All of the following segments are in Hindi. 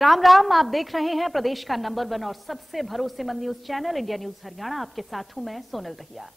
राम राम, आप देख रहे हैं प्रदेश का नंबर वन और सबसे भरोसेमंद news channel, India News Haryana. आपके साथ हूँ मैं सोनल दहिया।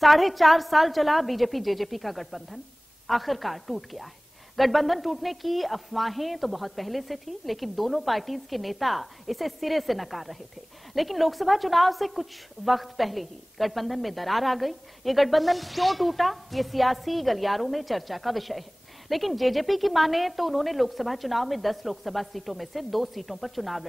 साढ़े चार साल चला बीजेपी, जेजेपी का गठबंधन। आखिरकार टूट गया है। गठबंधन टूटने की अफवाहें तो बहुत पहले से थी, लेकिन दोनों पार्टीज़ के नेता इसे सिरे से नकार रहे थे। लेकिन लोकसभा चुनाव से कुछ वक्त पहले ही गठबंधन में दरार आ गई। ये गठबंधन क्यों टूटा, ये सियासी गलियारों में चर्चा का विषय है। लेकिन जेजेपी की माने तो उन्होंने लोकसभा चुनाव में 10 लोकसभा सीटों में से दो सीटों पर चुनाव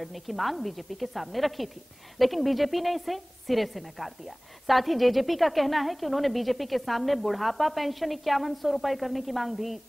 लड़ने की मांग बीजेपी के सामने रखी थी। लेकिन बीजेपी ने इसे सिरे से नकार दिया। साथ ही जेजेपी का कहना है कि उन्होंने बीजेपी के सामने बुढ़ापा पेंशन इक्यावन सौ रुपए करने की मांग भी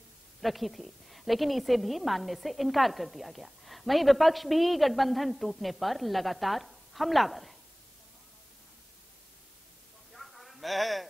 रखी थी, लेकिन इसे भी मानने से इनकार कर दिया गया। वहीं विपक्ष भी गठबंधन टूटने पर लगातार हमलावर है। मैं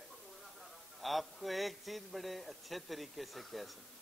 आपको एक चीज़ बड़े अच्छे तरीके से कह सकता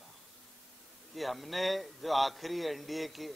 कि हमने जो आखिरी एनडीए की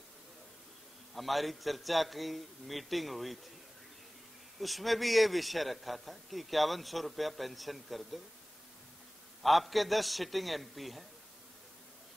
हमारी चर्चा की मीटिंग हुई थी, उसमें भी ये विषय रखा था कि इक्यावन सौ रुपया पेंशन कर दो। आपके दस सिटिंग एमपी हैं।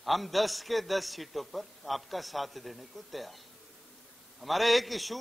हम दस के दस सीटों पर आपका साथ देने को तैयार हमारा एक इशू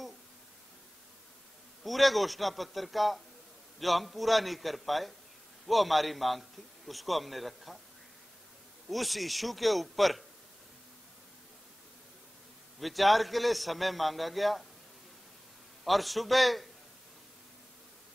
पूरे घोषणा पत्र का जो हम पूरा नहीं कर पाए, वो हमारी मांग थी, उसको हमने रखा। उस इशू के ऊपर विचार के लिए समय मांगा गया और सुबह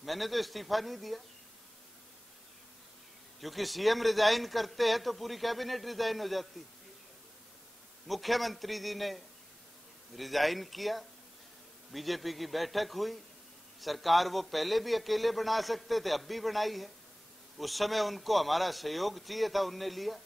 मैंने तो इस्तीफा नहीं दिया। क्योंकि सीएम रिजाइन करते हैं तो पूरी कैबिनेट रिजाइन हो जाती। मुख्यमंत्री जी ने रिजाइन किया, बीजेपी की बैठक हुई, सरकार वो पहले भी अकेले बना सकते थे, अब भी बनाई है। उस समय उनको हमारा सहयोग चाहिए था, उनने लिया।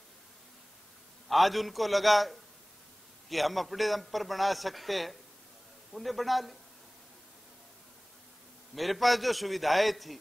आज उनको लगा कि हम अपने दम पर बना सकते हैं। उन्हें बना ली। मेरे पास जो सुविधाएँ थी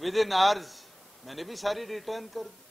विद इन आवर्स मैंने भी सारी रिटर्न कर दी।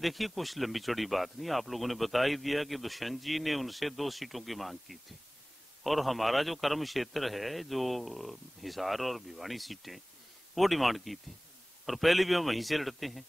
देखिए, कुछ लंबी चौड़ी बात नहीं, आप लोगों ने बता ही दिया कि दुष्यंत जी ने उनसे दो सीटों की मांग की थी। और हमारा जो कर्म क्षेत्र है, जो हिसार और भिवानी सीटें, वो डिमांड की थी। और पहले भी हम वहीं से लड़ते हैं।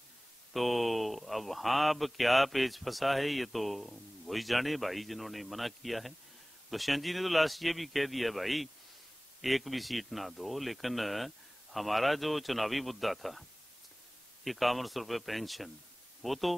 तो अब वहाँ अब क्या पेज फंसा है, ये तो वही जाने भाई जिन्होंने मना किया है। दुष्यंत जी ने तो लास्ट ये भी कह दिया भाई, एक भी सीट ना दो, लेकिन हमारा जो चुनावी मुद्दा था, इक्यावन सौ रुपये पेंशन, वो तो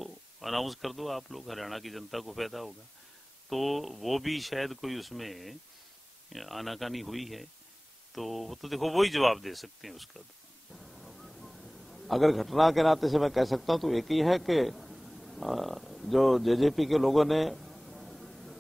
अनाउंस कर दो आप लोग, हरियाणा की जनता को फ़ायदा होगा। तो वो भी शायद कोई उसमें आनाकानी हुई है तो वो तो देखो वही जवाब दे सकते हैं उसका। अगर घटना के नाते से मैं कह सकता हूँ तो एक ही है कि जो जेजेपी के लोगों ने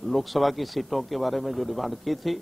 लोकसभा की सीटों के बारे में जो डिमांड की थी,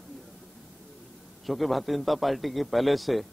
चूँकि भारतीय जनता पार्टी की पहले से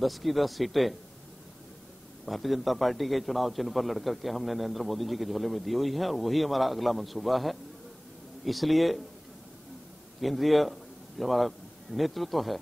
दस की दस सीटें भारतीय जनता पार्टी के चुनाव चिन्ह पर लड़कर के हमने नरेंद्र मोदी जी के झोले में दी हुई है और वही हमारा अगला मंसूबा है। इसलिए केंद्रीय जो हमारा नेतृत्व है,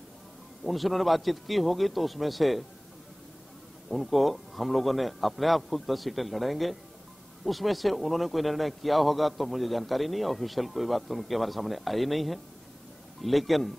उनसे उन्होंने बातचीत की होगी तो उसमें से उनको हम लोगों ने अपने आप खुद दस सीटें लड़ेंगे। उसमें से उन्होंने कोई निर्णय किया होगा तो मुझे जानकारी नहीं है, ऑफिशियल कोई बात तो उनके हमारे सामने आई नहीं है। लेकिन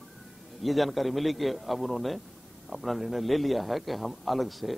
ये जानकारी मिली कि अब उन्होंने अपना निर्णय ले लिया है कि हम अलग से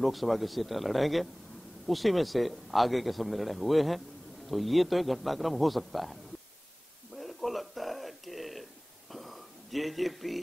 लोकसभा की सीटें लड़ेंगे। उसी में से आगे के सब निर्णय हुए हैं तो ये तो एक घटनाक्रम हो सकता है। मेरे को लगता है कि जेजेपी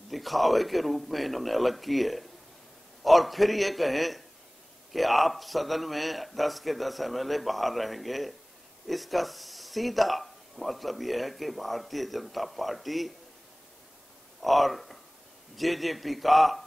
दिखावे के रूप में इन्होंने अलग की है और फिर ये कहें कि आप सदन में 10 के 10 एमएलए बाहर रहेंगे, इसका सीधा मतलब यह है कि भारतीय जनता पार्टी और जेजेपी का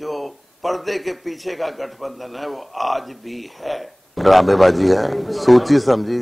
जो पर्दे के पीछे का गठबंधन है, वो आज भी है। ड्रामेबाजी है। सोची समझी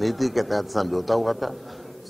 नीति के तहत समझौता हुआ था।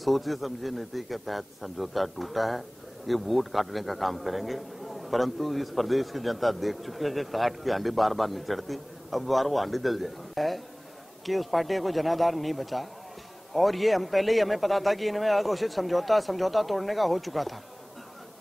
सोची समझी नीति के तहत समझौता टूटा है। ये वोट काटने का काम करेंगे। परंतु इस प्रदेश की जनता देख चुकी है कि काट की हांडी बार बार नहीं चढ़ती। अब बार वो हांडी दल जाएगी। है कि उस पार्टी का जनाधार नहीं बचा। और ये हम पहले ही हमें पता था कि इनमें अघोषित समझौता समझौता तोड़ने का हो चुका था।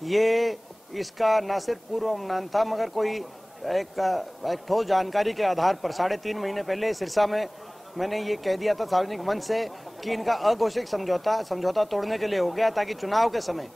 ये इसका न सिर्फ़ पूर्व अनुमान था मगर कोई एक, एक ठोस जानकारी के आधार पर साढ़े तीन महीने पहले सिरसा में मैंने ये कह दिया था सार्वजनिक मंच से कि इनका अघोषित समझौता समझौता तोड़ने के लिए हो गया ताकि चुनाव के समय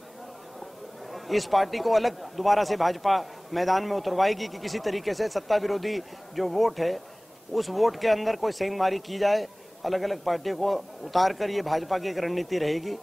इस पार्टी को अलग दोबारा से भाजपा मैदान में उतरवाएगी कि किसी तरीके से सत्ता विरोधी जो वोट है, उस वोट के अंदर कोई सेंधमारी की जाए अलग अलग पार्टियों को उतार कर ये भाजपा की एक रणनीति रहेगी।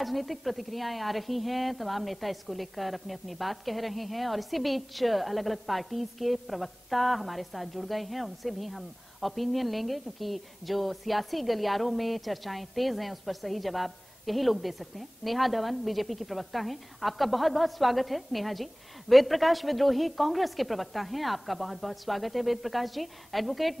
राजनीतिक प्रतिक्रियाएँ आ रही हैं, तमाम नेता इसको लेकर अपनी अपनी बात कह रहे हैं और इसी बीच अलग अलग पार्टीज़ के प्रवक्ता हमारे साथ जुड़ गए हैं, उनसे भी हम ओपिनियन लेंगे, क्योंकि जो सियासी गलियारों में चर्चाएँ तेज हैं, उस पर सही जवाब यही लोग दे सकते हैं। नेहा धवन, बीजेपी की प्रवक्ता हैं। आपका बहुत बहुत स्वागत है, नेहा जी। वेद प्रकाश विद्रोही कांग्रेस के प्रवक्ता हैं। आपका बहुत बहुत स्वागत है वेद प्रकाश जी। एडवोकेट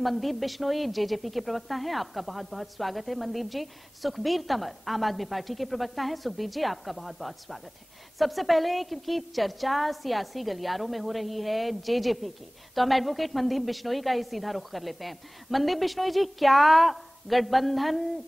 मनदीप बिश्नोई, जेजेपी के प्रवक्ता हैं। आपका बहुत बहुत स्वागत है, मनदीप जी। सुखबीर तंवर, आम आदमी पार्टी के प्रवक्ता हैं। सुखबीर जी, आपका बहुत बहुत स्वागत है। सबसे पहले, क्योंकि चर्चा सियासी गलियारों में हो रही है जेजेपी की तो हम एडवोकेट मनदीप बिश्नोई का ही सीधा रुख कर लेते हैं। मनदीप बिश्नोई जी, क्या गठबंधन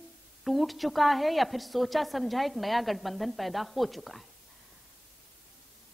टूट चुका है या फिर सोचा समझा एक नया गठबंधन पैदा हो चुका है?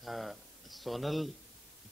आ, सोनल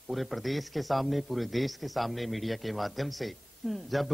पूरे प्रदेश के सामने पूरे देश के सामने मीडिया के माध्यम से जब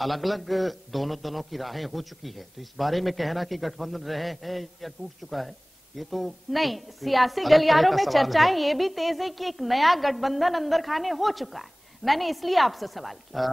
अलग अलग दोनों दोनों की राहें हो चुकी है तो इस बारे में कहना कि गठबंधन रहे हैं या टूट चुका है ये तो नहीं एक सियासी गलियारों में चर्चाएँ ये भी तेज है कि एक नया गठबंधन अंदर खाने हो चुका है। मैंने इसलिए आपसे सवाल किया।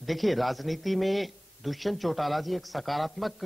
देखिए राजनीति में दुष्यंत चौटाला जी एक सकारात्मक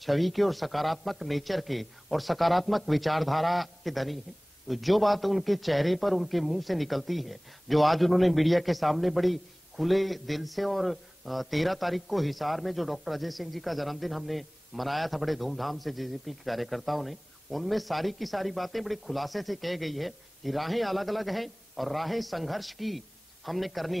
छवि के और सकारात्मक नेचर के और सकारात्मक विचारधारा के धनी हैं। जो बात उनके चेहरे पर, उनके मुँह से निकलती है, जो आज उन्होंने मीडिया के सामने बड़ी खुले दिल से और तेरह तारीख को हिसार में जो डॉक्टर अजय सिंह जी का जन्मदिन हमने मनाया था, बड़े धूमधाम से जेजेपी के कार्यकर्ताओं ने, उनमें सारी की सारी बातें बड़ी खुलासे से कह गई है कि राहें अलग अलग हैं और राहें संघर्ष की हमने करनी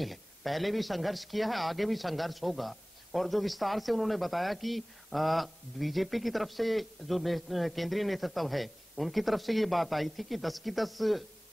है। पहले भी संघर्ष किया है, आगे भी संघर्ष होगा। और जो विस्तार से उन्होंने बताया कि बीजेपी की तरफ़ से जो ने, केंद्रीय नेतृत्व है उनकी तरफ़ से ये बात आई थी कि 10 की 10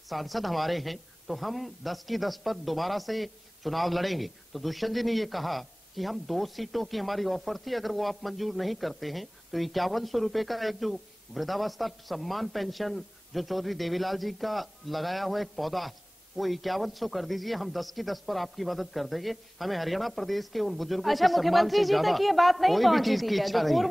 सांसद हमारे हैं तो हम 10 की 10 पर दोबारा से चुनाव लड़ेंगे। तो दुष्यंत जी ने ये कहा कि हम दो सीटों की हमारी ऑफ़र थी अगर वो आप मंजूर नहीं करते हैं तो इक्यावन सौ रुपए का एक जो वृद्धावस्था सम्मान पेंशन जो चौधरी देवीलाल जी का लगाया हुआ एक पौधा वो इक्यावन सौ कर दीजिए हम दस की दस पर आपकी मदद कर देंगे। हमें हरियाणा प्रदेश के उन बुज़ुर्गों अच्छा मुख्यमंत्री जी तक ये बात नहीं पहुँची थी क्या? जो पूर्व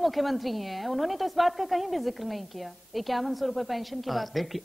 मुख्यमंत्री हैं उन्होंने तो इस बात का कहीं भी ज़िक्र नहीं किया। इक्यावन सौ रुपए पेंशन की हाँ, बात। देखिए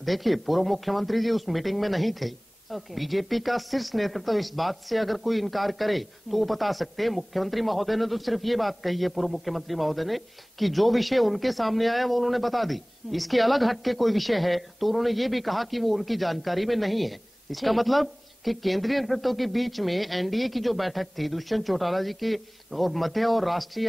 देखिए पूर्व मुख्यमंत्री जी उस मीटिंग में नहीं थे। ओके बीजेपी का शीर्ष नेतृत्व इस बात से अगर कोई इनकार करे तो वो बता सकते हैं। मुख्यमंत्री महोदय ने तो सिर्फ़ ये बात कही है पूर्व मुख्यमंत्री महोदय ने कि जो विषय उनके सामने आया वो उन्होंने बता दी। इसके अलग हट के कोई विषय है तो उन्होंने ये भी कहा कि वो उनकी जानकारी में नहीं है। इसका मतलब कि केंद्रीय नेतृत्व के बीच में एनडीए की जो बैठक थी दुष्यंत चौटाला जी के और मध्य और राष्ट्रीय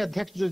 अध्यक्ष जो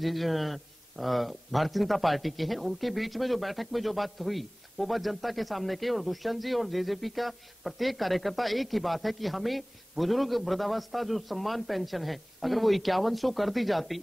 भारतीय जनता पार्टी के हैं उनके बीच में जो बैठक में जो बात हुई वो बात जनता के सामने की और दुष्यंत जी और जेजेपी का प्रत्येक कार्यकर्ता एक ही बात है कि हमें बुज़ुर्ग वृद्धावस्था जो सम्मान पेंशन है अगर वो इक्यावन सौ कर दी जाती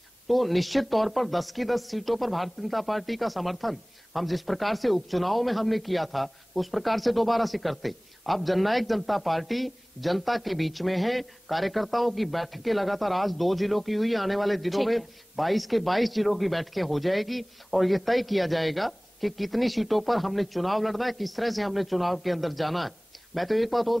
तो निश्चित तौर पर 10 की 10 सीटों पर भारतीय जनता पार्टी का समर्थन हम जिस प्रकार से उपचुनाव में हमने किया था उस प्रकार से दोबारा से करते अब जननायक जनता पार्टी जनता के बीच में है कार्यकर्ताओं की बैठकें लगातार आज दो जिलों की हुई आने वाले दिनों में है। 22 के 22 जिलों की बैठकें हो जाएगी और ये तय किया जाएगा कि कितनी सीटों पर हमने चुनाव लड़ना है किस तरह से हमने चुनाव के अंदर जाना है। मैं तो एक बात और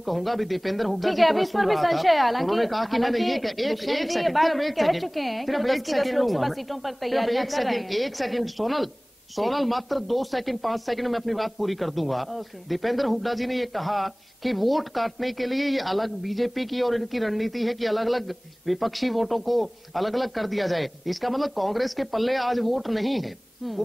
कहूँगा भी दीपेंद्र हुड्डा जी को इस पर सुन भी रहा था, संशय है हालाँकि उन्होंने कहा कि मैंने ये एक एक सेकंड सिर्फ़ एक सेकंड चुके कि सिर्फ़ वो एक 10 की 10 सेकंड लोकसभा लूँगा सीटों पर सिर्फ़ एक सेकंड एक सेकंड सोनल सोनल मात्र दो सेकंड पाँच सेकंड में अपनी बात पूरी कर दूँगा। दीपेंद्र हुड्डा जी ने ये कहा कि वोट काटने के लिए ये अलग बीजेपी की और इनकी रणनीति है कि अलग अलग विपक्षी वोटों को अलग अलग कर दिया जाए। इसका मतलब कांग्रेस के पल्ले आज वोट नहीं है। वो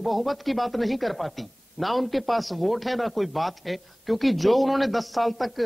बहुमत की बात नहीं कर पाती। ना उनके पास वोट है ना कोई बात है क्योंकि जो उन्होंने दस साल तक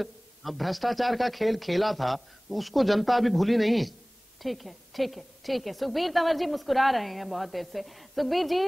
भ्रष्टाचार का खेल खेला था उसको जनता अभी भूली नहीं है। ठीक है ठीक है ठीक है। सुखबीर तंवर जी मुस्कुरा रहे हैं बहुत देर से। सुखबीर जी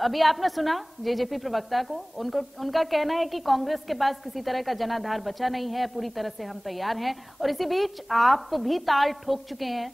अभी आपने सुना जेजेपी प्रवक्ता को? उनको उनका कहना है कि कांग्रेस के पास किसी तरह का जनाधार बचा नहीं है पूरी तरह से हम तैयार हैं। और इसी बीच आप भी ताल ठोक चुके हैं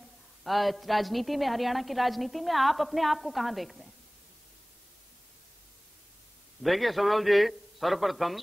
राजनीति में हरियाणा की राजनीति में। आप अपने आप को कहाँ देखते हैं? देखिए सोनल जी सर्वप्रथम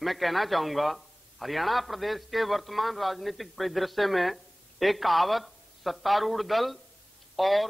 मैं कहना चाहूँगा हरियाणा प्रदेश के वर्तमान राजनीतिक परिदृश्य में एक कहावत सत्तारूढ़ दल और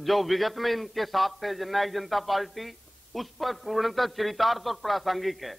जो विगत में इनके साथ थे जननायक जनता पार्टी उस पर पूर्णतः चरितार्थ और प्रासंगिक है।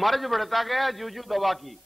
मर्ज बढ़ता गया जू जू दवा की।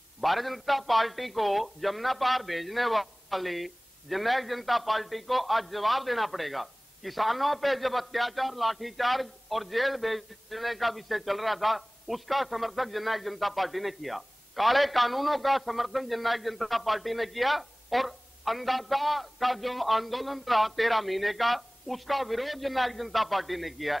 भारतीय जनता पार्टी को जमुना पार भेजने वाली जननायक जनता पार्टी को आज जवाब देना पड़ेगा। किसानों पे जब अत्याचार लाठीचार्ज और जेल भेजने का विषय चल रहा था, उसका समर्थक जननायक जनता पार्टी ने किया। काले कानूनों का समर्थन जननायक जनता पार्टी ने किया और अन्नदाता का जो आंदोलन रहा तेरह महीने का, उसका विरोध जननायक जनता पार्टी ने किया।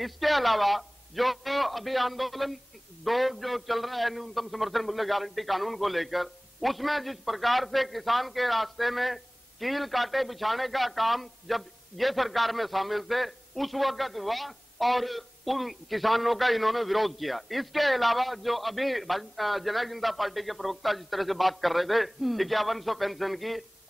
इसके अलावा जो अभी आंदोलन दो जो चल रहा है, न्यूनतम समर्थन मूल्य गारंटी कानून को लेकर, उसमें जिस प्रकार से किसान के रास्ते में कील काटे बिछाने का काम जब ये सरकार में शामिल थे उस वक्त हुआ और उन किसानों का इन्होंने विरोध किया। इसके अलावा जो अभी जननायक जनता पार्टी के प्रवक्ता जिस तरह से बात कर रहे थे इक्यावन सौ पेंशन की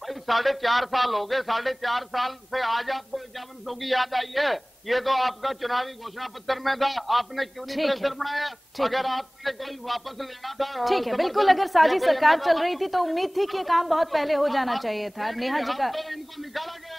भाई साढ़े चार साल हो गए साढ़े चार साल से आज आपको इक्यावन सौ की याद आई है। ये तो आपका चुनावी घोषणा पत्र में था आपने क्यों नहीं प्रेशर बनाया? अगर आपने कोई वापस लेना था ठीक है बिल्कुल अगर साझी सरकार चल रही थी तो उम्मीद थी कि ये काम बहुत पहले हो जाना चाहिए था। नेहा जी का इनको निकाला गया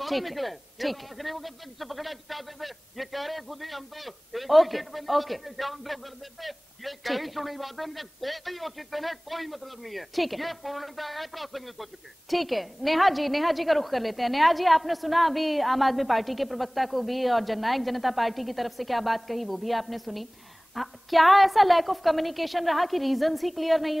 ठीक है, ठीक है। आखिरी वक्त तक चिपकना चाहते थे। ये कह रहे खुद ही हम तो एक ओके, ओके। कर देते। ये ठीक कहीं सुनी बात इनका कोई औचित्य नहीं कोई मतलब नहीं है। ठीक है। ये पूर्णतः अप्रासंगिक हो चुके ठीक है। नेहा जी नेहा जी का रुख कर लेते हैं। नेहा जी आपने सुना अभी आम आदमी पार्टी के प्रवक्ता को भी और जननायक जनता पार्टी की तरफ़ से क्या बात कही वो भी आपने सुनी। हाँ, क्या ऐसा लैक ऑफ़ कम्युनिकेशन रहा कि रीजन ही क्लियर नहीं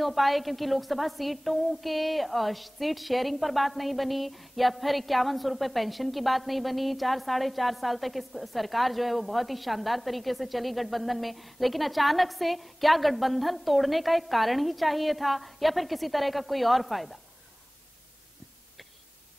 हो पाए? क्योंकि लोकसभा सीटों के सीट शेयरिंग पर बात नहीं बनी, या फिर इक्यावन सौ रुपए पेंशन की बात नहीं बनी। चार, साढ़े चार साल तक इस सरकार जो है वो बहुत ही शानदार तरीके से चली गठबंधन में। लेकिन अचानक से क्या गठबंधन तोड़ने का एक कारण ही चाहिए था, या फिर किसी तरह का कोई और फ़ायदा?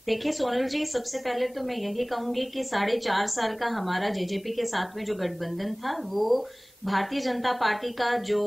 देखिए, सोनल जी, सबसे पहले तो मैं यही कहूँगी कि साढ़े चार साल का हमारा जेजेपी के साथ में जो गठबंधन था, वो भारतीय जनता पार्टी का जो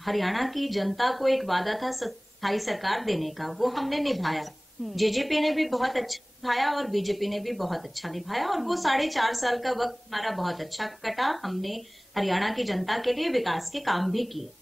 हरियाणा की जनता को एक वादा था स्थायी सरकार देने का वो हमने निभाया। जेजेपी ने भी बहुत अच्छा निभाया और बीजेपी ने भी बहुत अच्छा निभाया और वो साढ़े चार साल का वक्त हमारा बहुत अच्छा कटा। हमने हरियाणा की जनता के लिए विकास के काम भी किए।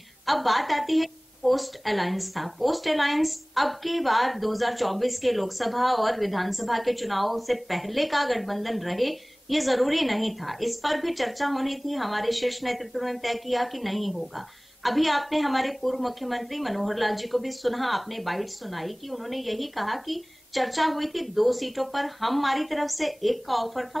अब बात आती है पोस्ट अलायंस था। पोस्ट अलायंस अब की बार 2024 के लोकसभा और विधानसभा के चुनाव से पहले का गठबंधन रहे ये ज़रूरी नहीं था। इस पर भी चर्चा होनी थी। हमारे शीर्ष नेतृत्व ने तय किया कि नहीं होगा। अभी आपने हमारे पूर्व मुख्यमंत्री मनोहर लाल जी को भी सुना आपने बाइट सुनाई कि उन्होंने यही कहा कि चर्चा हुई थी दो सीटों पर। हमारी तरफ़ से एक का ऑफ़र था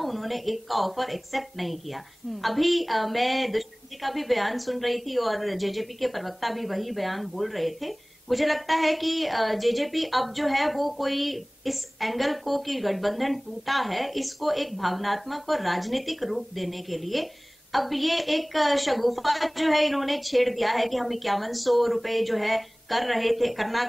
उन्होंने एक का ऑफ़र एक्सेप्ट नहीं किया। अभी अ, मैं दुष्यंत जी का भी बयान सुन रही थी और जेजेपी के प्रवक्ता भी वही बयान बोल रहे थे। मुझे लगता है कि जेजेपी अब जो है वो कोई इस एंगल को कि गठबंधन टूटा है, इसको एक भावनात्मक और राजनीतिक रूप देने के लिए अब ये एक शगुफा जो है इन्होंने छेड़ दिया है कि हम इक्यावन सौ रुपए जो है कर रहे थे, करना,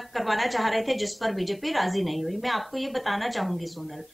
करवाना चाह रहे थे, जिस पर बीजेपी राज़ी नहीं हुई। मैं आपको ये बताना चाहूँगी सोनल,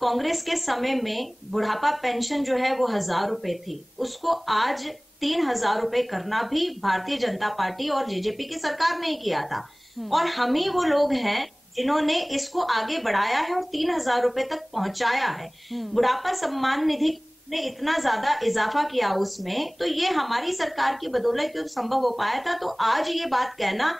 कांग्रेस के समय में बुढ़ापा पेंशन जो है वो हज़ार रुपए थी। उसको आज तीन हज़ार रुपए करना भी भारतीय जनता पार्टी और जेजेपी की सरकार ने ही किया था। और हम ही वो लोग हैं जिन्होंने इसको आगे बढ़ाया है और तीन हज़ार रुपए तक पहुँचाया है। बुढ़ापा सम्मान निधि ने इतना ज़्यादा इजाफा किया उसमें तो ये हमारी सरकार की बदौलत क्यों संभव हो पाया था? तो आज ये बात कहना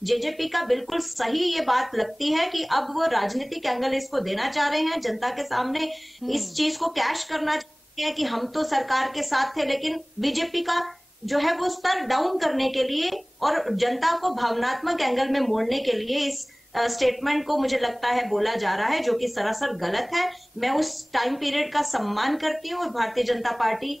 जेजेपी का बिल्कुल सही ये बात लगती है कि अब वो राजनीतिक एंगल इसको देना चाह रहे हैं। जनता के सामने इस चीज़ को कैश करना चाहते हैं कि हम तो सरकार के साथ थे, लेकिन बीजेपी का जो है वो स्तर डाउन करने के लिए और जनता को भावनात्मक एंगल में मोड़ने के लिए इस स्टेटमेंट को मुझे लगता है बोला जा रहा है, जो कि सरासर गलत है। मैं उस टाइम पीरियड का सम्मान करती हूँ भारतीय जनता पार्टी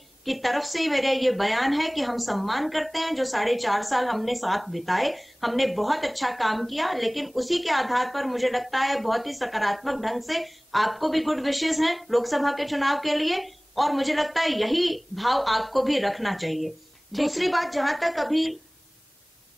की तरफ़ से ही मेरा ये बयान है कि हम सम्मान करते हैं, जो साढ़े चार साल हमने साथ बिताए, हमने बहुत अच्छा काम किया, लेकिन उसी के आधार पर मुझे लगता है बहुत ही सकारात्मक ढंग से आपको भी गुड विशेष हैं लोकसभा के चुनाव के लिए। और मुझे लगता है यही भाव आपको भी रखना चाहिए। दूसरी बात जहाँ तक अभी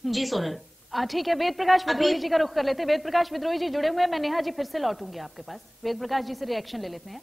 जी सोनल। ठीक है वेद प्रकाश विद्रोही जी का रुख कर लेते हैं। वेद प्रकाश विद्रोही जी जुड़े हुए हैं। मैं नेहा जी फिर से लौटूँगी आपके पास। वेद प्रकाश जी से रिएक्शन ले लेते हैं।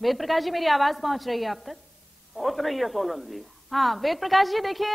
वेद प्रकाश जी मेरी आवाज़ पहुँच रही है आप तक? पहुँच रही है सोनल जी। हाँ वेद प्रकाश जी देखिए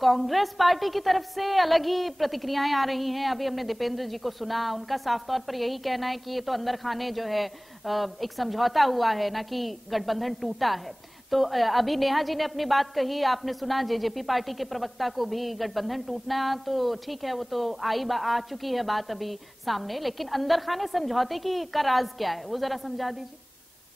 कांग्रेस पार्टी की तरफ़ से अलग ही प्रतिक्रियाएँ आ रही हैं। अभी हमने दीपेंद्र जी को सुना उनका साफ़ तौर पर यही कहना है कि ये तो अंदर खाने जो है अ, एक समझौता हुआ है ना कि गठबंधन टूटा है। तो अभी नेहा जी ने अपनी बात कही आपने सुना जेजेपी पार्टी के प्रवक्ता को भी गठबंधन टूटना तो ठीक है वो तो आई आ चुकी है बात अभी सामने लेकिन अंदर खाने समझौते की का राज क्या है? वो जरा समझा दीजिए।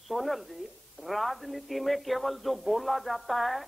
सोनल जी राजनीति में केवल जो बोला जाता है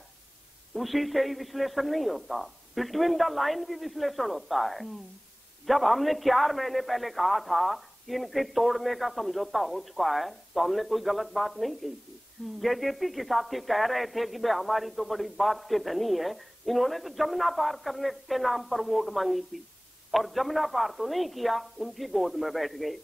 उसी से ही विश्लेषण नहीं होता। बिटवीन द लाइन भी विश्लेषण होता है। जब हमने चार महीने पहले कहा था कि इनके तोड़ने का समझौता हो चुका है तो हमने कोई गलत बात नहीं कही थी। जेजेपी के साथी कह रहे थे कि भाई हमारी तो बड़ी बात के धनी है। इन्होंने तो जमुना पार करने के नाम पर वोट मांगी थी। और जमुना पार तो नहीं किया उनकी गोद में बैठ गए।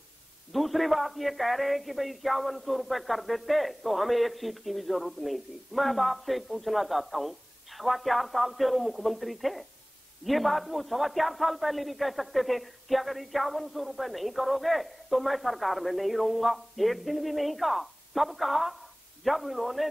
दूसरी बात ये कह रहे हैं कि भाई इक्यावन सौ रुपए कर देते तो हमें एक सीट की भी ज़रूरत नहीं थी। मैं अब आपसे पूछना चाहता हूँ सवा चार साल से वो मुख्यमंत्री थे। ये बात वो सवा चार साल पहले भी कह सकते थे कि अगर इक्यावन सौ रुपए नहीं करोगे तो मैं सरकार में नहीं रहूँगा। एक दिन भी नहीं कहा। तब कहा जब इन्होंने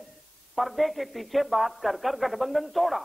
पर्दे के पीछे बात कर कर गठबंधन तोड़ा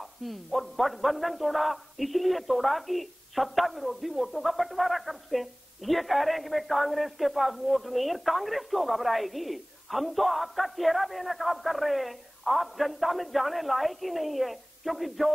और गठबंधन तोड़ा इसलिए तोड़ा कि सत्ता विरोधी वोटों का बंटवारा कर सके। ये कह रहे हैं कि भाई कांग्रेस के पास वोट नहीं है कांग्रेस क्यों घबराएगी? हम तो आपका चेहरा बेनकाब कर रहे हैं। आप जनता में जाने लायक ही नहीं है। क्योंकि जो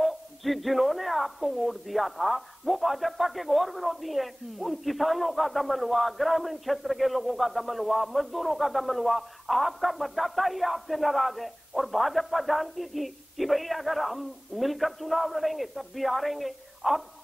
जि, जिन्होंने आपको वोट दिया था वो भाजपा के घोर विरोधी हैं। उन किसानों का दमन हुआ ग्रामीण क्षेत्र के लोगों का दमन हुआ मजदूरों का दमन हुआ। आपका मतदाता ही आपसे नाराज़ है। और भाजपा जानती थी कि भाई अगर हम मिलकर चुनाव लड़ेंगे तब भी हारेंगे। अब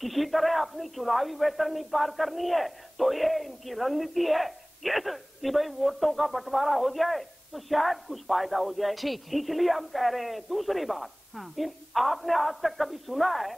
किसी तरह अपनी चुनावी वेतरनी पार करनी है तो ये इनकी रणनीति है। कि भाई वोटों का बंटवारा हो जाए तो शायद कुछ फ़ायदा हो जाए। इसलिए हम कह रहे हैं दूसरी बात। हाँ। इन आपने आज तक कभी सुना है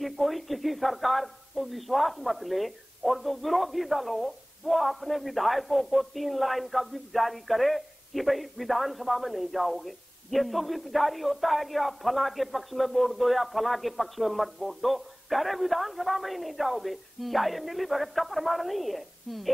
कि कोई किसी सरकार को विश्वास मत ले और जो विरोधी दल हो वो अपने विधायकों को तीन लाइन का विप जारी करे कि भाई विधानसभा में नहीं जाओगे। ये तो विप जारी होता है कि आप फला के पक्ष में वोट दो या फला के पक्ष में मत वोट दो। कह रहे विधानसभा में ही नहीं जाओगे। क्या ये मिली भगत का प्रमाण नहीं है?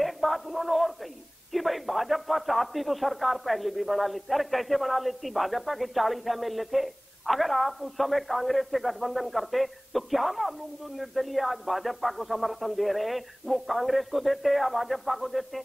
एक बात उन्होंने और कही कि भाई भाजपा चाहती तो सरकार पहले भी बना लेती। अरे कैसे बना लेती? भाजपा के चालीस एमएलए थे। अगर आप उस समय कांग्रेस से गठबंधन करते तो क्या मालूम जो निर्दलीय आज भाजपा को समर्थन दे रहे हैं? वो कांग्रेस को देते या भाजपा को देते?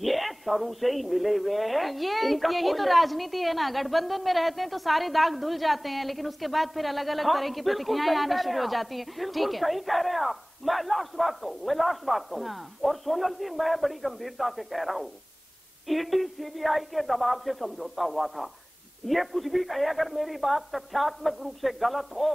ये शुरू से ही मिले हुए हैं। ये यही तो राजनीति है ना। गठबंधन में रहते हैं तो सारे दाग धुल जाते हैं लेकिन उसके बाद फिर अलग अलग हाँ, तरह की प्रतिक्रियाएँ आनी शुरू हो जाती है। ठीक है। सही कह रहे हैं आप। मैं लास्ट बात कहूँ मैं लास्ट बात कहूँ। हाँ। और सोनल जी मैं बड़ी गंभीरता से कह रहा हूँ ईडी सीबीआई के दबाव से समझौता हुआ था। ये कुछ भी कहे अगर मेरी बात तथ्यात्मक रूप से गलत हो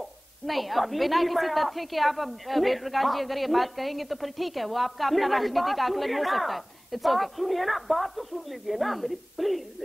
नहीं तो अब बिना किसी तथ्य के आप अब वेद प्रकाश जी हाँ, अगर ये बात कहेंगे तो फिर ठीक है वो आपका अपना राजनीतिक आकलन हो सकता है। इट्स बात ओके सुनिए ना बात तो सुन लीजिए ना मेरी प्लीज़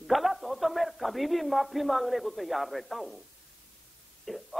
गलत हो तो मैं कभी भी माफ़ी मांगने को तैयार रहता हूँ।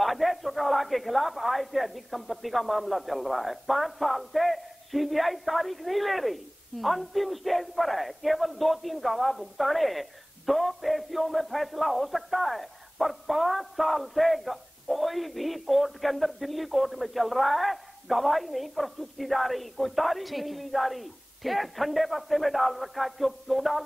अजय चौटाला के खिलाफ आय से अधिक संपत्ति का मामला चल रहा है। पाँच साल से सीबीआई तारीख नहीं ले रही। अंतिम स्टेज पर है। केवल दो तीन गवाह भुगताने हैं। दो पेशियों में फैसला हो सकता है पर पाँच साल से कोई भी कोर्ट के अंदर दिल्ली कोर्ट में चल रहा है। गवाही नहीं प्रस्तुत की जा रही। कोई तारीख नहीं ली जा रही। एक ठंडे बस्ते में डाल रखा है। क्यों? क्यों डाल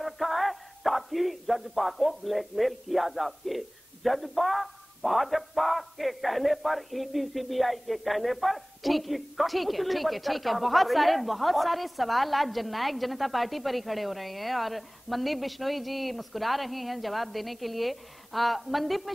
रखा है? ताकि जजपा को ब्लैकमेल किया जा सके। जजपा भाजपा के कहने पर ईडी सीबीआई के कहने पर ठीक है ठीक है ठीक है ठीक है। बहुत सारे बहुत सारे सवाल आज जननायक जनता पार्टी पर ही खड़े हो रहे हैं और मनदीप बिश्नोई जी मुस्कुरा रहे हैं जवाब देने के लिए। आ, मनदीप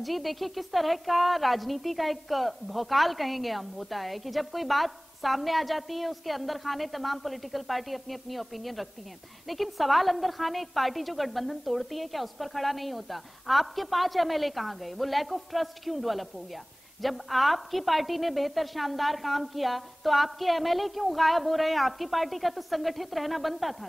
जी देखिए किस तरह का राजनीति का एक भौकाल कहेंगे हम होता है कि जब कोई बात सामने आ जाती है, उसके अंदर खाने, तमाम पॉलिटिकल पार्टी अपनी अपनी ओपिनियन रखती हैं। लेकिन सवाल अंदर खाने, एक पार्टी जो गठबंधन तोड़ती है, क्या उस पर खड़ा नहीं होता? आपके पाँच एमएलए कहाँ गए? वो लैक ऑफ़ ट्रस्ट क्यों डेवलप हो गया? जब आपकी पार्टी ने बेहतर शानदार काम किया तो आपके एमएलए क्यों गायब हो रहे हैं? आपकी पार्टी का तो संगठित रहना बनता था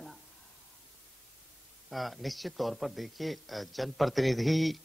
ना। निश्चित तौर पर देखिए जनप्रतिनिधि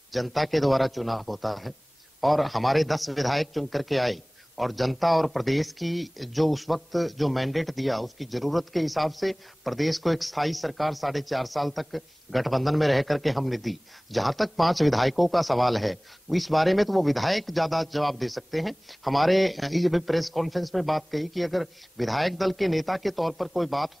जनता के द्वारा चुनाव होता है, और हमारे दस विधायक चुन करके आए और जनता और प्रदेश की जो उस वक्त जो मैंडेट दिया, उसकी ज़रूरत के हिसाब से प्रदेश को एक स्थायी सरकार साढ़े चार साल तक गठबंधन में रह करके हमने दी। जहाँ तक पाँच विधायकों का सवाल है, इस बारे में तो वो विधायक ज़्यादा जवाब दे सकते हैं। हमारे अभी प्रेस कॉन्फ्रेंस में बात कही कि अगर विधायक दल के नेता के तौर पर कोई बात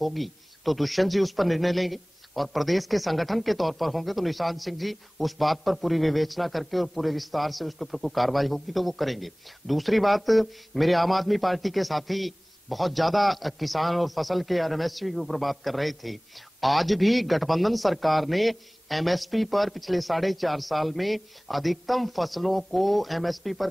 होगी तो दुष्यंत जी उस पर निर्णय लेंगे। और प्रदेश के संगठन के तौर पर होंगे तो निशांत सिंह जी उस बात पर पूरी विवेचना करके और पूरे विस्तार से उसके ऊपर कोई कार्रवाई होगी तो वो करेंगे। दूसरी बात, मेरे आम आदमी पार्टी के साथी बहुत ज़्यादा किसान और फ़सल के एमएसपी के ऊपर बात कर रहे थे। आज भी गठबंधन सरकार ने एमएसपी पर पिछले साढ़े चार साल में अधिकतम फ़सलों को एमएसपी पर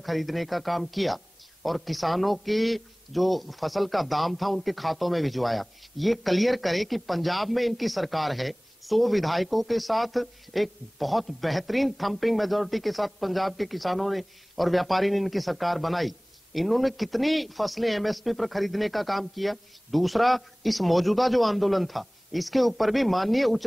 खरीदने का काम किया और किसानों के जो फ़सल का दाम था उनके खातों में भिजवाया। ये क्लियर करे कि पंजाब में इनकी सरकार है, सौ विधायकों के साथ एक बहुत बेहतरीन थंपिंग मेजोरिटी के साथ पंजाब के किसानों ने और व्यापारी ने इनकी सरकार बनाई। इन्होंने कितनी फ़सलें एमएसपी पर खरीदने का काम किया? दूसरा, इस मौजूदा जो आंदोलन था, इसके ऊपर भी माननीय उच्च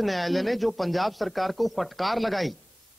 न्यायालय ने जो पंजाब सरकार को फटकार लगाई,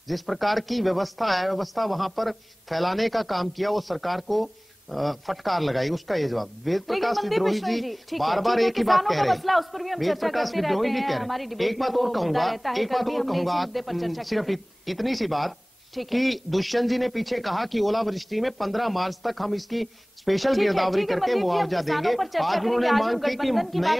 जिस प्रकार की व्यवस्था है व्यवस्था वहाँ पर फैलाने का काम किया, वो सरकार को फटकार लगाई उसका ये जवाब। वेद प्रकाश विद्रोही जी है, बार बार एक ही बात कह रहे हम वेद प्रकाश विद्रोही जी कह रहे हैं। एक बात और कहूँगा एक बात और कहूँगा सिर्फ़ इतनी सी बात है। कि दुष्यंत जी ने पीछे कहा कि ओलावृष्टि में 15 मार्च तक हम इसकी स्पेशल गिरदावरी करके मुआवजा देंगे। आज उन्होंने मांग की कि नए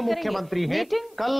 मुख्यमंत्री। हैं। कल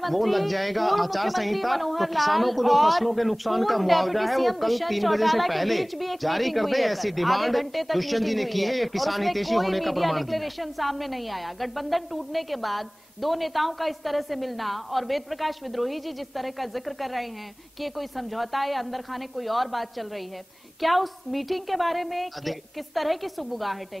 वो लग जाएगा आचार संहिता तो किसानों को जो फ़सलों के नुकसान का मुआवजा है वो कल तीन बजे से पहले जारी कर दें ऐसी डिमांड दुष्यंत जी ने की है किसान हितेशी होने का प्रमाण सामने नहीं आया। गठबंधन टूटने के बाद दो नेताओं का इस तरह से मिलना और वेद प्रकाश विद्रोही जी जिस तरह का ज़िक्र कर रहे हैं कि ये कोई समझौता है अंदर खाने कोई और बात चल रही है क्या उस मीटिंग के बारे में कि, किस तरह की सुबुगाहट है?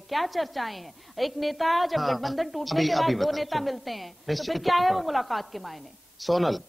क्या चर्चाएँ हैं? एक नेता जब हाँ, गठबंधन टूटने अभी- के बाद दो नेता मिलते हैं तो फिर क्या है वो मुलाकात के मायने? सोनल।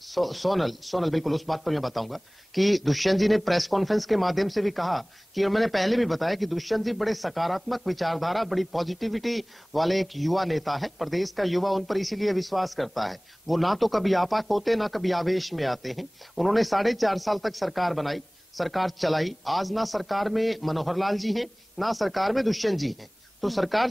सो, सोनल सोनल बिल्कुल उस बात पर मैं बताऊँगा। कि दुष्यंत जी ने प्रेस कॉन्फ्रेंस के माध्यम से भी कहा कि और मैंने पहले भी बताया कि दुष्यंत जी बड़े सकारात्मक विचारधारा बड़ी पॉजिटिविटी वाले एक युवा नेता है। प्रदेश का युवा उन पर इसीलिए विश्वास करता है। वो ना तो कभी आपाक होते ना कभी आवेश में आते हैं। उन्होंने साढ़े चार साल तक सरकार बनाई सरकार चलाई। आज ना सरकार में मनोहर लाल जी हैं ना सरकार में दुष्यंत जी हैं। तो सरकार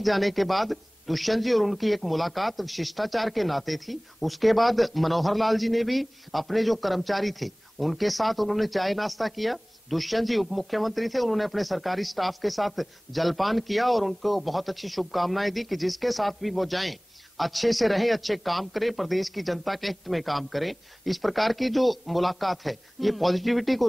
जाने के बाद दुष्यंत जी और उनकी एक मुलाकात शिष्टाचार के नाते थी। उसके बाद मनोहर लाल जी ने भी अपने जो कर्मचारी थे उनके साथ उन्होंने चाय नाश्ता किया। दुष्यंत जी उप मुख्यमंत्री थे उन्होंने अपने सरकारी स्टाफ के साथ जलपान किया और उनको बहुत अच्छी शुभकामनाएँ दी कि जिसके साथ भी वो जाएँ अच्छे से रहें अच्छे काम करें प्रदेश की जनता के हित में काम करें। इस प्रकार की जो मुलाकात है ये पॉजिटिविटी को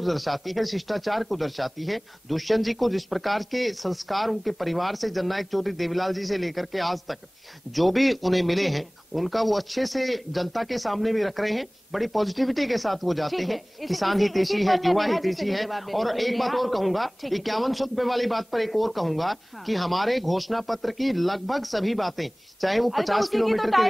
दर्शाती है शिष्टाचार को दर्शाती है। दुष्यंत जी को जिस प्रकार के संस्कार उनके परिवार से जननायक चौधरी देवीलाल जी से लेकर के आज तक जो भी उन्हें मिले हैं उनका वो अच्छे से जनता के सामने भी रख रहे हैं। बड़ी पॉजिटिविटी के साथ वो जाते है। हैं। किसान हितेशी है युवा हितेशी है। और एक बात और कहूँगा इक्यावन सौ रुपए वाली बात पर एक और कहूँगा कि हमारे घोषणा पत्र की लगभग सभी बातें चाहे वो तो पचास किलोमीटर तो के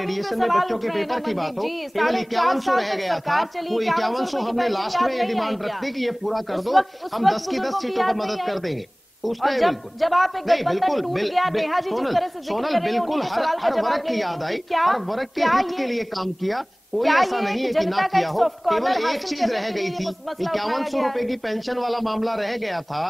रेडिएशन में बच्चों के पेपर की बात हो केवल इक्यावन सौ रह गया था वो इक्यावन सौ हमने लास्ट में आई डिमांड रख दी कि ये पूरा कर दो हम दस की दस सीटों पर मदद कर देंगे। तो उसका और जब जब आप एक बिल्कुल, टूट बिल- गया नेहा जी जिस सोनल- तरह से सोनल कर रही हैं, बिल्कुल हर हर वर्ग की याद आई हर वर्ग के हित के लिए काम किया कोई ऐसा नहीं है कि ना किया हो केवल एक चीज़ रह गई थी इक्यावन सौ रुपए की पेंशन वाला मामला रह गया था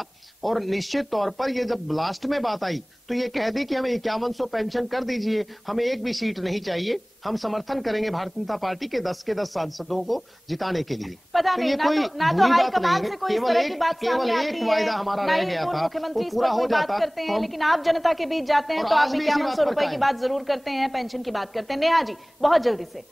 और निश्चित तौर पर ये जब लास्ट में बात आई तो ये कह दी कि हमें इक्यावन सौ पेंशन कर दीजिए हमें एक भी सीट नहीं चाहिए हम समर्थन करेंगे भारतीय जनता पार्टी के दस के दस सांसदों को जिताने के लिए। पता तो नहीं ये ना कोई तो ना तो बात नहीं से कोई इस केवल एक बात केवल सामने एक वायदा हमारा रह गया था मुख्यमंत्री पूरा हो जाता करते हैं लेकिन आप जनता के बीच जाते हैं तो आप इक्यावन सौ रुपए की बात ज़रूर करते हैं पेंशन की बात करते हैं। नेहा जी बहुत जल्दी से।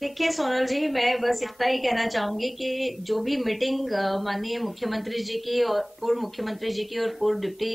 देखिए सोनल जी मैं बस इतना ही कहना चाहूँगी कि जो भी मीटिंग माननीय मुख्यमंत्री जी की और पूर्व मुख्यमंत्री जी की और पूर्व डिप्टी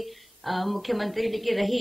मुख्यमंत्री जी की रही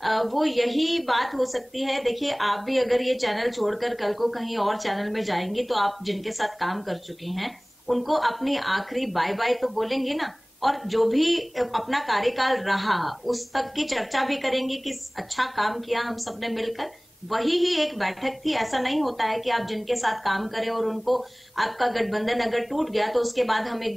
अ, वो यही बात हो सकती है। देखिए आप भी अगर ये चैनल छोड़कर कल को कहीं और चैनल में जाएँगे तो आप जिनके साथ काम कर चुके हैं उनको अपनी आखिरी बाय बाय तो बोलेंगे ना। और जो भी अपना कार्यकाल रहा उस तक की चर्चा भी करेंगे कि अच्छा काम किया हम सबने मिलकर। वही ही एक बैठक थी। ऐसा नहीं होता है कि आप जिनके साथ काम करें और उनको आपका गठबंधन अगर टूट गया तो उसके बाद हम एक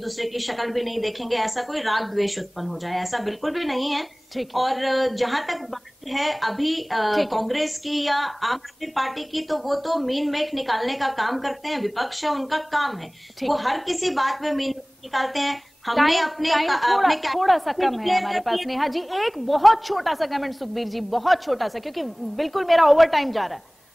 दूसरे की शक्ल भी नहीं देखेंगे। ऐसा कोई राग द्वेष उत्पन्न हो जाए। ऐसा बिल्कुल भी नहीं है। है। और जहाँ तक बात है अभी। कांग्रेस की या आम आदमी पार्टी की तो वो तो मीन मेख निकालने का काम करते हैं। विपक्ष है उनका काम है। वो हर किसी बात में मीन निकालते हैं। हमने टाइम अपने टाइम थोड़ा अपने थोड़ा सा कम है हमारे पास। नेहा जी एक बहुत छोटा सा कमेंट सुखबीर जी बहुत छोटा सा क्योंकि बिल्कुल मेरा ओवर टाइम जा रहा है।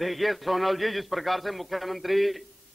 देखिए सोनल जी जिस प्रकार से मुख्यमंत्री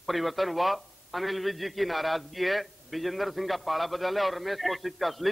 परिवर्तन हुआ अनिल विज जी की नाराज़गी है विजेंद्र सिंह का पाड़ा बदल है और रमेश कौशिक का असली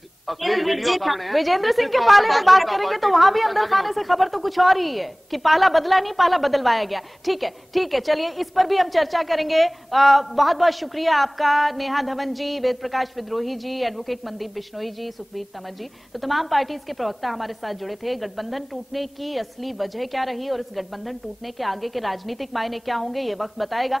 विजेंद्र सिंह के पाले में बात करेंगे तो वहाँ भी अंदर खाने से खबर तो कुछ और ही है कि पाला बदला नहीं पाला बदलवाया गया। ठीक है ठीक है चलिए इस पर भी हम चर्चा करेंगे। बहुत बहुत शुक्रिया आपका नेहा धवन जी वेद प्रकाश विद्रोही जी एडवोकेट मनदीप बिश्नोई जी सुखबीर तमर जी। तो तमाम पार्टीज़ के प्रवक्ता हमारे साथ जुड़े थे। गठबंधन टूटने की असली वजह क्या रही और इस गठबंधन टूटने के आगे के राजनीतिक मायने क्या होंगे ये वक्त बताएगा।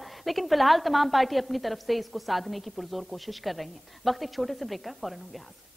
लेकिन फ़िलहाल तमाम पार्टी अपनी तरफ़ से इसको साधने की पुरजोर कोशिश कर रही है। वक्त एक छोटे से ब्रेक का फ़ौरन होंगे हाजिर।